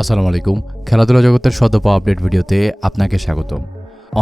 আসসালামু আলাইকুম। খেলাধুলা জগতের সদ্যপ আপডেট ভিডিওতে আপনাকে স্বাগতম।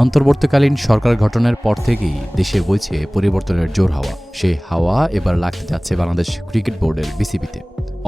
অন্তর্বর্তীকালীন সরকার গঠনের পর থেকেই দেশে বইছে পরিবর্তনের জোর হাওয়া। সেই হাওয়া এবার লাগতে যাচ্ছে বাংলাদেশ ক্রিকেট বোর্ডের বিসিবিতে।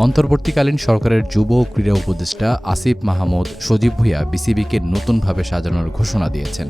অন্তর্বর্তীকালীন সরকারের যুব ও ক্রীড়া উপদেষ্টা আসিফ মাহমুদ সজীব ভুইয়া বিসিবিকে নতুনভাবে সাজানোর ঘোষণা দিয়েছেন।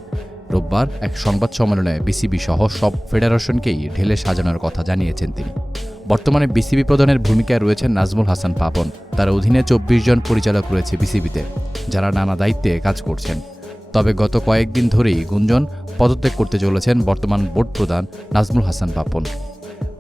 রোববার এক সংবাদ সম্মেলনে বিসিবি সহ সব ফেডারেশনকেই ঢেলে সাজানোর কথা জানিয়েছেন তিনি। বর্তমানে বিসিবি প্রধানের ভূমিকায় রয়েছেন নাজমুল হাসান পাপন। তার অধীনে চব্বিশ জন পরিচালক রয়েছে বিসিবিতে, যারা নানা দায়িত্বে কাজ করছেন। তবে গত কয়েকদিন ধরেই গুঞ্জন পদত্যাগ করতে চলেছেন বর্তমান বোর্ড প্রধান নাজমুল হাসান পাপন।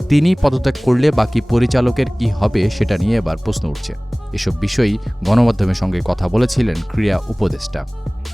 তিনি পদত্যাগ করলে বাকি পরিচালকের কি হবে সেটা নিয়ে এবার প্রশ্ন উঠছে। এসব বিষয়ই গণমাধ্যমের সঙ্গে কথা বলেছিলেন ক্রীড়া উপদেষ্টা।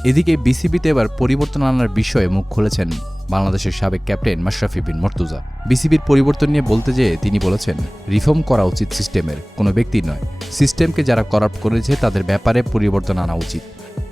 এদিকে বিসিবিতে এবার পরিবর্তন আনার বিষয়ে মুখ খুলেছেন বাংলাদেশের সাবেক ক্যাপ্টেন মাশরাফি বিন মর্তুজা। বিসিবির পরিবর্তন নিয়ে বলতে যেয়ে তিনি বলেছেন, রিফর্ম করা উচিত সিস্টেমের, কোনো ব্যক্তি নয়। সিস্টেমকে যারা করাপ্ট করেছে, তাদের ব্যাপারে পরিবর্তন আনা উচিত।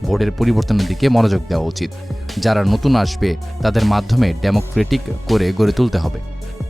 বোর্ডের পরিবর্তনের দিকে মনোযোগ দেওয়া উচিত। যারা নতুন আসবে, তাদের মাধ্যমে ডেমোক্রেটিক করে গড়ে তুলতে হবে।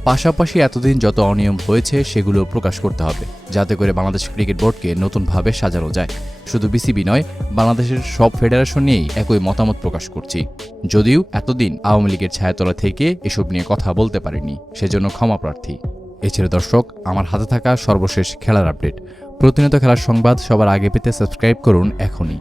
পাশাপাশি এতদিন যত অনিয়ম হয়েছে, সেগুলো প্রকাশ করতে হবে, যাতে করে বাংলাদেশ ক্রিকেট বোর্ডকে নতুনভাবে সাজানো যায়। শুধু বিসিবি নয়, বাংলাদেশের সব ফেডারেশন নিয়েই একই মতামত প্রকাশ করছি। যদিও এতদিন আওয়ামী লীগের ছায়াতলা থেকে এসব নিয়ে কথা বলতে পারিনি, সেজন্য ক্ষমা প্রার্থী। এছাড়া দর্শক, আমার হাতে থাকা সর্বশেষ খেলার আপডেট। প্রতিনিয়ত খেলার সংবাদ সবার আগে পেতে সাবস্ক্রাইব করুন এখনই।